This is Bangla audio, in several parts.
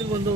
বন্ধ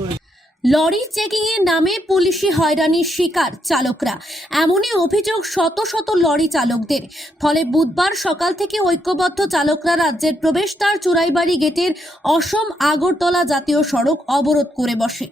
চেকিং এর নামে পুলিশি হয়রানির শিকার চালকরা। এমনই অভিযোগ শত শত লরি চালকদের। ফলে বুধবার সকাল থেকে ঐক্যবদ্ধ চালকরা রাজ্যের প্রবেশদ্বার চুরাইবাড়ি গেটের অসম আগরতলা জাতীয় সড়ক অবরোধ করে বসে।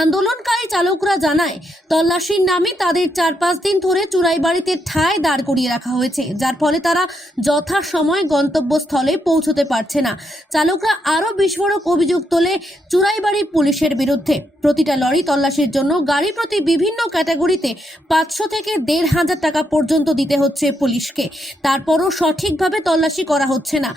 আন্দোলনকারী চালকরা জানায়, তল্লাশির নামে তাদের চার পাঁচ দিন ধরে চুরাইবাড়িতে ঠায় দাঁড় করিয়ে রাখা হয়েছে, যার ফলে তারা যথাসময়ে গন্তব্যস্থলে পৌঁছতে পারছে না। চালকরা আরও বিস্ফোরক অভিযোগ তোলে চুরাইবাড়ি পুলিশের বিরুদ্ধে। প্রতিটা লরি তল্লাশির জন্য গাড়ি প্রতি বিভিন্ন ক্যাটাগরিতে পাঁচশো থেকে দেড় হাজার টাকা পর্যন্ত দিতে হচ্ছে পুলিশকে। তারপরও সঠিকভাবে তল্লাশি করা হচ্ছে না।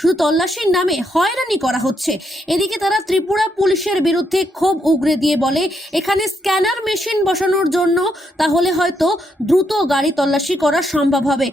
শুধু তল্লাশির নামে হয়রানি করা হচ্ছে। এদিকে তারা ত্রিপুরা পুলিশের বিরুদ্ধে ক্ষোভ উগরে দিয়ে বলে, এখানে স্ক্যানার মেশিন বসানোর জন্য তাহলে হয়তো দ্রুত গাড়ি তল্লাশি করা সম্ভব হবে।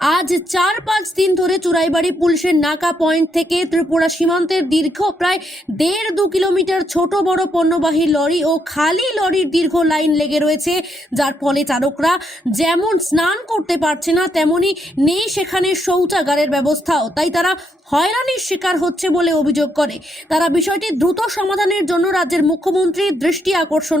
আজ চার পাঁচ দিন ধরে চুরাইবাড়ি পুলিশের নাকা পয়েন্ট থেকে ত্রিপুরা সীমান্তের দীর্ঘ প্রায় দেড় দু কিলোমিটার ছোট বড় পণ্যবাহী লরি খালি লরির দীর্ঘ লাইন লেগে রয়েছে, যার ফলে চালকরা যেমন স্নান করতে পারছে না, তেমনি নেই সেখানে শৌচাগারের ব্যবস্থাও। তাই তারা হয়রানির শিকার হচ্ছে বলে অভিযোগ করে। তারা বিষয়টি দ্রুত সমাধানের জন্য রাজ্যের মুখ্যমন্ত্রীর দৃষ্টি আকর্ষণ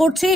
করছে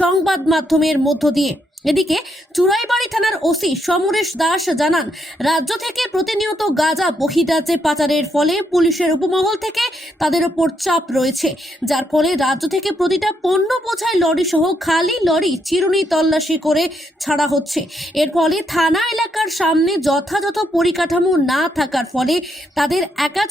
সংবাদ মাধ্যমের মধ্য দিয়ে। এদিকে চুরাইবাড়ি থানার ওসি সমরেশ দাস জানান, রাজ্য থেকে প্রতিনিয়ত গাঁজা বহিরাজ্যে পাচারের ফলে পুলিশের উপমহল থেকে তাদের ওপর চাপ রয়েছে। যার ফলে রাজ্য থেকে প্রতিটা পণ্য বোঝায় লরি সহ খালি লরি চিরুনি তল্লাশি করে ছাড়া হচ্ছে। এর ফলে থানা এলাকার সামনে যথাযথ পরিকাঠামো না থাকার ফলে তাদের একাচ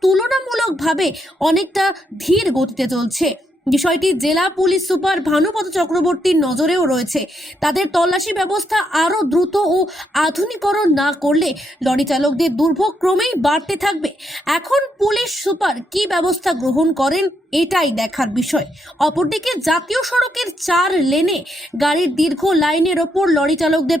তুলনামূলকভাবে অনেকটা ধীর গতিতে চলছে। বিষয়টি জেলা পুলিশ সুপার ভানুপদ চক্রবর্তীর নজরেও রয়েছে। তাদের তল্লাশি ব্যবস্থা আরও দ্রুত ও আধুনিকরণ না করলে লরি চালকদের দুর্ভোগ ক্রমেই বাড়তে থাকবে। এখন পুলিশ সুপার কি ব্যবস্থা গ্রহণ করেন এটাই দেখার বিষয়। অপরদিকে জাতীয় সড়কের চার লেনে গাড়ির দীর্ঘ লাইনের ওপর লরি চালকদের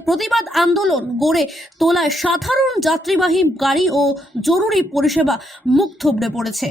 প্রতিবাদ আন্দোলন গড়ে তোলায় সাধারণ যাত্রীবাহী গাড়ি ও জরুরি পরিষেবা মুখ থুবড়ে পড়েছে।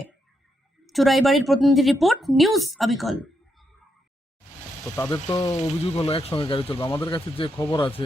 চোরাইবাড়ির প্রতিনিধি রিপোর্ট, নিউজ আবিকল তো তাদের তো অভিযোগ হলো একসঙ্গে গাড়ি চলবে। আমাদের কাছে যে খবর আছে,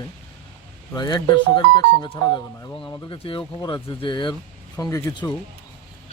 প্রায় এক দেড়শো গাড়ি একসঙ্গে ছাড়া যাবে না। এবং আমাদের কাছে এও খবর আছে যে এর সঙ্গে কিছু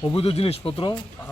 অবৈধ জিনিসপত্র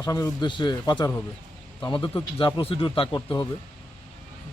আসামের উদ্দেশ্যে পাচার হবে। তো আমাদের তো যা প্রসিডিউর তা করতে হবে।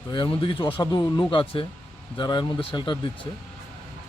তো এর মধ্যে কিছু অসাধু লোক আছে যারা এর মধ্যে শেল্টার দিচ্ছে।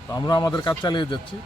তো আমরা আমাদের কাজ চালিয়ে যাচ্ছি।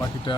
বাকিটা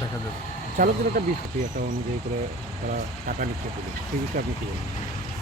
দেখা যাবে। চালকদের একটা বিষয় একটা অনুযায়ী করে তারা টাকা নিচ্ছে সেই বিষয়ে আপনি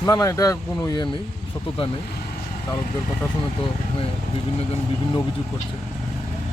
না না, এটা কোনো ইয়ে নেই, সত্যতা নেই। চালকদের কথা শুনে তো বিভিন্ন জন বিভিন্ন অভিযোগ করছে।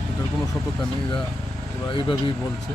এটার কোনো সত্যতা নেই, এরা ওরা এইভাবেই বলছে।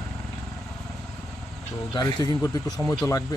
তো গাড়ি চেকিং করতে একটু সময় তো লাগবে।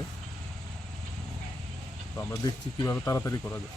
তো আমরা দেখছি কীভাবে তাড়াতাড়ি করা যায়।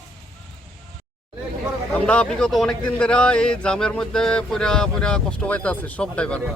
আমরা বিগত অনেকদিন ধরে এই জামের মধ্যে পুরা পুরা কষ্ট পাইতে আছি, সব ড্রাইভাররা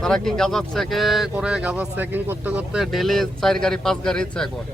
তারা কি গাজার চেকে করে গাজার চেকিং করতে করতে ডেলি চার গাড়ি, পাঁচ গাড়ি চেক হয়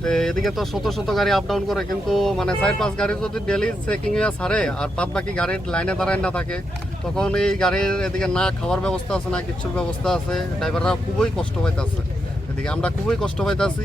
তো এদিকে তো শত শত গাড়ি আপ ডাউন করে, কিন্তু মানে চার, পাঁচ গাড়ি যদি ডেলি চেকিং এ ছাড়ে আর বাদ বাকি গাড়ির লাইনে দাঁড়ায় না থাকে, তখন এই গাড়ির এদিকে না খাওয়ার ব্যবস্থা আছে, না কিছুর ব্যবস্থা আছে ড্রাইভাররা খুবই কষ্ট পাইতেছে এদিকে আমরা খুবই কষ্ট পাইতেছি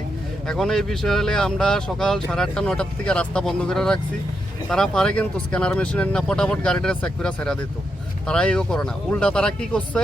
এখন এই বিষয় হলে আমরা সকাল সাড়ে আটটা, নটার থেকে রাস্তা বন্ধ করে রাখছি। তারা পারে কিন্তু স্ক্যানার মেশিনের না ফটাফট গাড়িটা চেক করে ছেড়া দিত। তারা এও করে না। উল্টা তারা কি করছে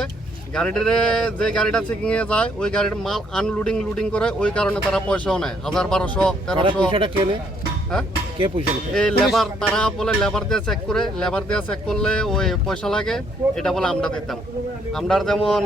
গাড়িটারে যে গাড়িটা চেকিং এ যায় ওই গাড়ির মাল আনলোডিং লোডিং করে ওই কারণে তারা পয়সাও নেয়। হাজার বারোশো তেরোশো। হ্যাঁ? কে পয়সা এই লেবার তারা বলে লেবার দিয়ে চেক করে লেবার দিয়ে চেক করলে ওই পয়সা লাগে এটা বলে আমরা দিতাম। আমরা যেমন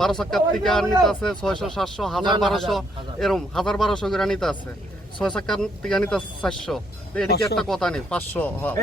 বারো চাক্কার থেকে নিতে আছে ছয়শো সাতশো হাজার বারোশো এরম হাজার বারোশো করে নিতে আছে। ছয় নিতে চারশো। এদিকে একটা কথা নেই পাঁচশো হ্যাঁ,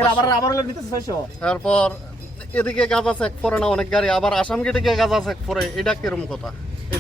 তারপর এদিকে গাঁজা চেক করে না অনেক গাড়ি আবার আসাম গেটে গিয়ে গাঁজা চেক করে এটা কিরম কথা?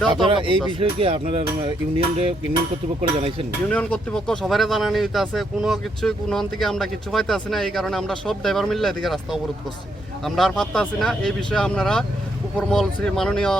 আপনারা আমরা এই বুঝতে বিষয়ে কি আপনারা ইউনিয়নে ইউনিয়ন কর্তৃপক্ষ জানাইছেন? ইউনিয়ন কর্তৃপক্ষ সবারই জানানি হইতে আছে কোনো কিছু কোনো থেকে আমরা কিছু পাইতে আসি না এই কারণে আমরা সব ড্রাইভার মিললে এদিকে রাস্তা অবরোধ করছি। আমরা আর ভাবতে আসি না এই বিষয়ে আপনারা উপরমহল শ্রী মাননীয়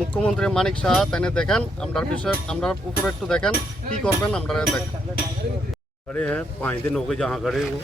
মুখ্যমন্ত্রী মানিক শাহ তাইনে দেখেন আমরার বিষয়ে আমরা উপরে একটু দেখেন। पी कॉर्नर नंबर है तक। खड़े हैं, पाँच दिन हो गए जहाँ खड़े हो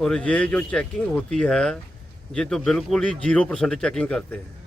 और ये जो चेकिंग होती है, ये तो बिल्कुल ही ज़ीरो परसेंट चेकिंग करते हैं।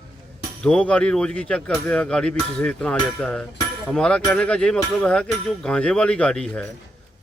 दो गाड़ी रोज की चेक करते हैं, गाड़ी पीछे से इतना आ जाता है। हमारा कहने का यही मतलब है कि जो गांजे वाली गाड़ी है,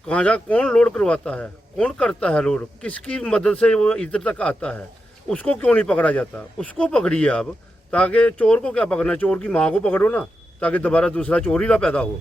गांजा कौन लोड करवाता है? कौन करता है लोड किसकी मदद से वो इधर तक आता है? उसको क्यों नहीं पकड़ा जाता? उसको पकड़िए आप, ताकि चोर को क्या पकड़ना है? चोर की माँ को पकड़ो ना, ताकि दोबारा दूसरा चोर ही ना पैदा हो।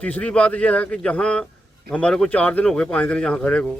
तीसरी बात यह है कि जहाँ हमारे को चार दिन हो गए पाँच दिन यहाँ खड़े को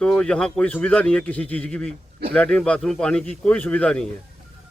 तो यहाँ कोई सुविधा नहीं है किसी चीज़ की भी। लैट्रिन बाथरूम पानी की कोई सुविधा नहीं है।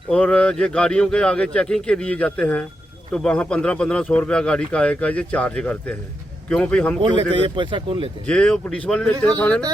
और ये गाड़ियों के आगे चेकिंग के लिए जाते हैं तो वहाँ पंद्रह पंद्रह सौ रुपया गाड़ी का आएगा ये चार्ज करते हैं। क्यों भाई हम कौन क्यों लेते हैं? ये पैसा कौन लेते हैं? ये वो पुलिस वाले लेते हैं थाने में।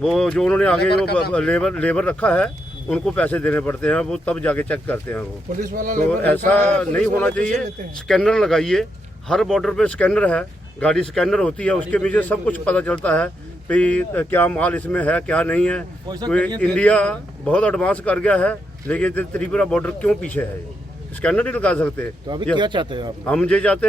वो जो उन्होंने आगे जो लेबर लेबर रखा है उनको पैसे देने पड़ते हैं। वो तब जाके चेक करते हैं वो। पुलिस वाला तो ऐसा नहीं होना चाहिए। स्कैनर लगाइए। हर बॉर्डर पे स्कैनर है गाड़ी स्कैनर होती है उसके पीछे सब कुछ पता चलता है भाई क्या माल इसमें है क्या नहीं है। कोई इंडिया बहुत एडवांस कर गया है लेकिन त्रिपुरा बॉर्डर क्यों पीछे है स्कैनर नहीं लगा सकते। तो अभी क्या चाहते हैं आप? हम ये चाहते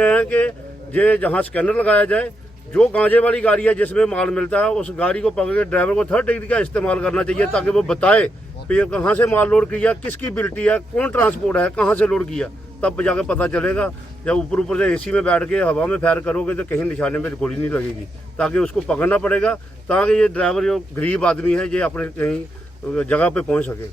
हैं कि ये जहाँ स्कैनर लगाया जाए जो गांजे वाली गाड़ी है जिसमें माल मिलता है उस गाड़ी को पकड़ के ड्राइवर को थर्ड डिग्री का इस्तेमाल करना चाहिए ताकि वो बताए कि ये कहाँ से माल लोड किया किसकी बिल्टी है कौन ट्रांसपोर्ट है कहाँ से लोड किया। तब जाकर पता चलेगा। जब ऊपर ऊपर से एसी में बैठ के हवा में फैर करोगे तो कहीं निशाने में गोली नहीं लगेगी। ताकि उसको पकड़ना पड़ेगा ताकि ये ड्राइवर जो गरीब आदमी है ये अपने कहीं जगह पे पहुँच सके।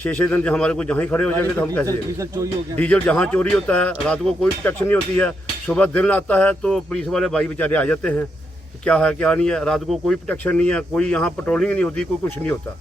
छः छः दिन हमारे को जहाँ ही खड़े हो जाएँगे तो हम कैसे डीजल जहाँ चोरी होता है रात को कोई प्रोटेक्शन नहीं होती है। सुबह दिन आता है तो पुलिस वाले भाई बेचारे आ जाते हैं। क्या है क्या नहीं है? रात को कोई प्रोटेक्शन नहीं है कोई यहाँ पेट्रोलिंग नहीं होती कोई कुछ नहीं होता।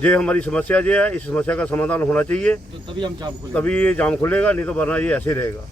ये हमारी समस्या जो है इस समस्या का समाधान होना चाहिए। तो तभी हम जाम तभी ये जाम खुलेगा नहीं तो वरना ये ऐसे ही रहेगा।